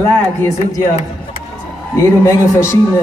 flag. Hier sind ja jede Menge verschiedene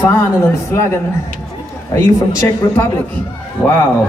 Fahnen und Flaggen. Are you from Czech Republic? Wow.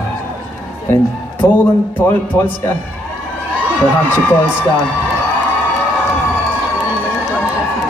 And Poland, Pol Polska? Cię Polska.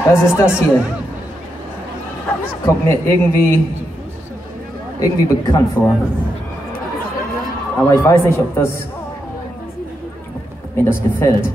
Was ist das hier? Das kommt mir irgendwie, irgendwie bekannt vor. Aber ich weiß nicht, ob das, mir das gefällt.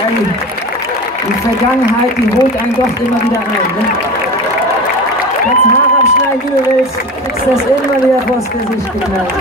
Ja, die, die Vergangenheit, die holt einen doch immer wieder ein. Ne? Kannst Haare abschneiden, wie du willst, kriegst das immer wieder vors Gesicht geknallt.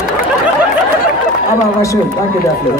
Aber war schön, danke dafür.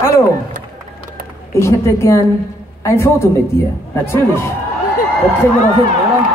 Hallo, ich hätte gern ein Foto mit dir. Natürlich. Das kriegen wir doch hin, oder?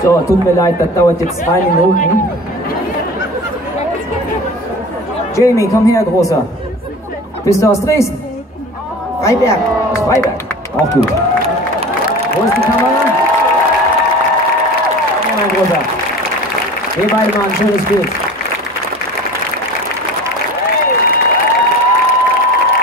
So, tut mir leid, das dauert jetzt zwei Minuten. Jamie, komm her, Großer. Bist du aus Dresden? Freiberg. Aus Freiberg. Auch gut. Wo ist die Kamera? Ja, mein Großer. Wir beide mal ein schönes Bild.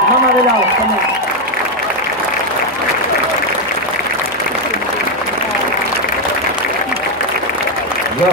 Die Mama will auch. Komm her. So.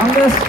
Haben wir es?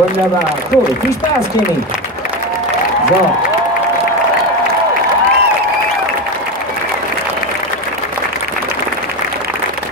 Wunderbar. Cool. Viel Spaß, Jimmy. So.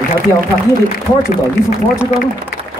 Ich habe hier auch ein paar hier Portugal. Wie viel Portugal?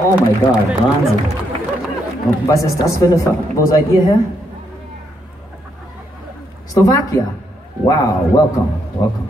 Oh mein Gott, Wahnsinn. Und was ist das für eine Fa Wo seid ihr her? Slowakia. Wow, welcome, welcome.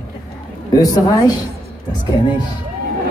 Österreich, das kenne ich.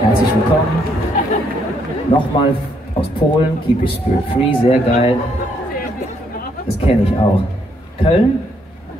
Herzlich willkommen. Nochmal aus Polen, Keep Your Spirit Free, sehr geil. Das kenne ich auch. Köln?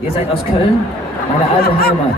Ihr seid aus Köln? Meine alte Heimat.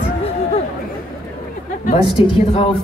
Was steht hier drauf?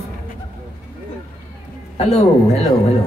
Hallo, hallo, hallo.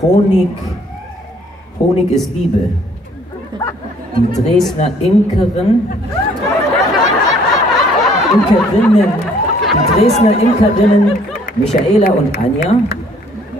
Honig. Honig ist Liebe. Die Dresdner Imkerin. Imkerinnen. Die Dresdner Imkerinnen Michaela und Anja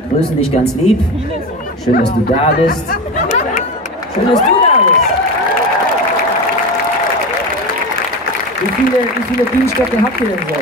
grüßen dich ganz lieb. Schön, dass du da bist. Schön, dass du da bist. Wie viele, wie viele Bienenstöcke habt ihr denn so?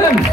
Fünf.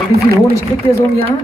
Und wie viel Honig kriegt ihr so im Jahr?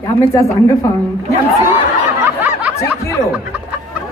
Wir haben jetzt erst angefangen. Wir haben zehn. 10 Kilo.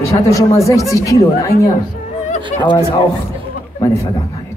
Ich hatte schon mal 60 Kilo in einem Jahr. Aber ist auch meine Vergangenheit.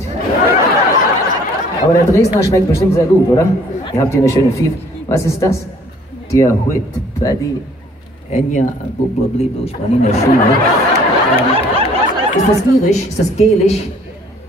Aber der Dresdner schmeckt bestimmt sehr gut, oder? Ihr habt hier eine schöne Vieh. Was ist das? Der Huit Paddy Enya Blablabla. Ich war in der Schule. Ähm, ist das irisch? Ist das gelisch?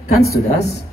Kannst du das?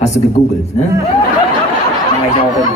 Hast du gegoogelt, ne? Mach ich auch immer.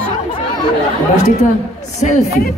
Und was steht da? Selfie.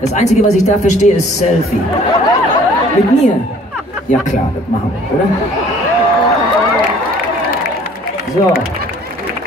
Das Einzige, was ich da verstehe, ist Selfie. Mit mir? Ja klar, das machen wir, oder? So.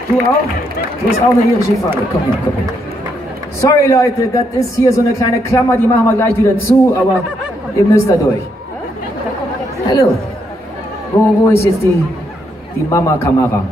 Du auch? Du hast auch eine irische Fahne. Komm her, komm her. Sorry Leute, das ist hier so eine kleine Klammer, die machen wir gleich wieder zu, aber ihr müsst da durch. Hallo. Wo, wo ist jetzt die, die Mama-Kamera?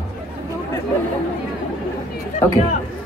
Okay.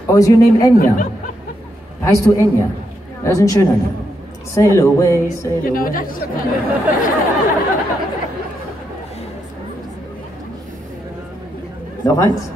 Oh, is your name Enya? Heißt du Enya? Das ist ein schöner Name. Sail away, sail away. Noch eins?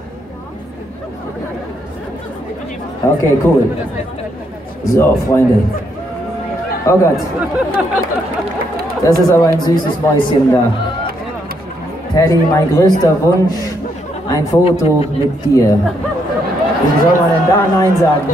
Okay, cool. So, Freunde. Oh Gott. Das ist aber ein süßes Mäuschen da. Paddy, mein größter Wunsch, ein Foto mit dir. Wie soll man denn da Nein sagen?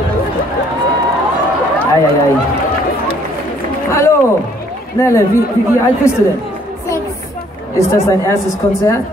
Eieiei. Hallo, Nelle, wie, wie, wie alt bist du denn? Sechs. Ist das dein erstes Konzert?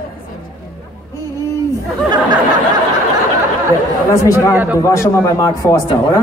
Ja, Lass mich raten, du warst schon mal bei Mark Forster, oder?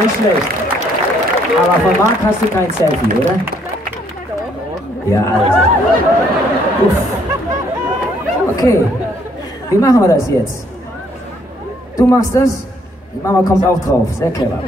Nicht schlecht. Aber von Mark hast du kein Selfie, oder? Ja, also. Uff. Okay. Wie machen wir das jetzt? Du machst das? Die Mama kommt auch drauf. Sehr clever.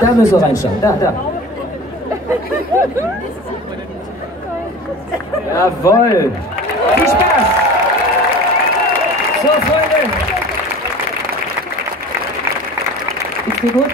Da müssen wir reinschauen. Da, da. Jawohl. Viel Spaß. So, Freunde. Geht's dir gut?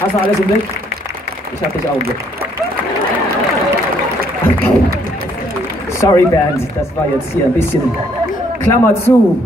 Hast du alles im Blick? Ich hab dich auch im Blick. Sorry, Band, das war jetzt hier ein bisschen Klammer zu.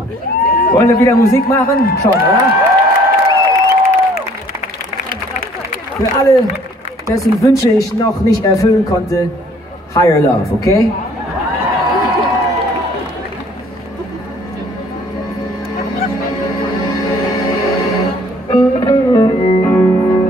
Wollen wir wieder Musik machen? Schon, oder? Für alle, dessen Wünsche ich noch nicht erfüllen konnte, Higher Love, okay?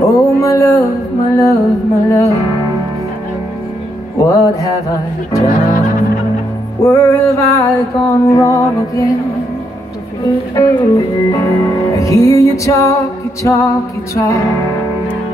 Oh, my love, my love, my love. What have I done? Where have I gone wrong again? I hear you talk, you talk, you talk.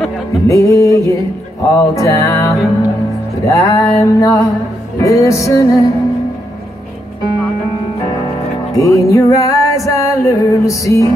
You lay it all down, but I'm not listening. In your eyes, I learn to see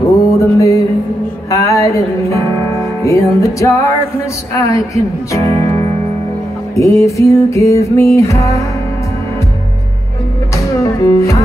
all the mirror hiding me. In the darkness, I can dream. If you give me high, high,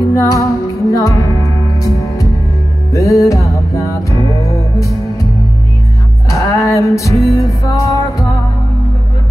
you knock, you knock. But I'm not home. I'm too far gone.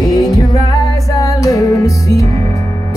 In your eyes, I learn to see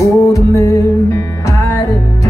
all the mirror hiding.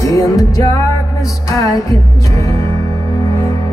In the darkness, I can dream.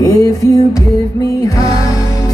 If you give me high,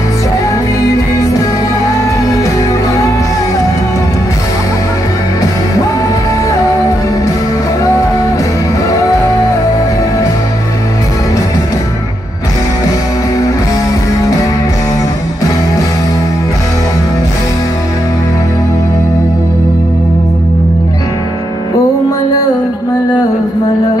love, my love, my love.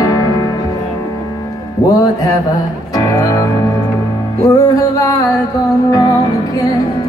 What have I done? Where have I gone wrong again?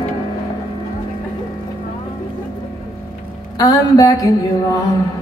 I'm back in your arms.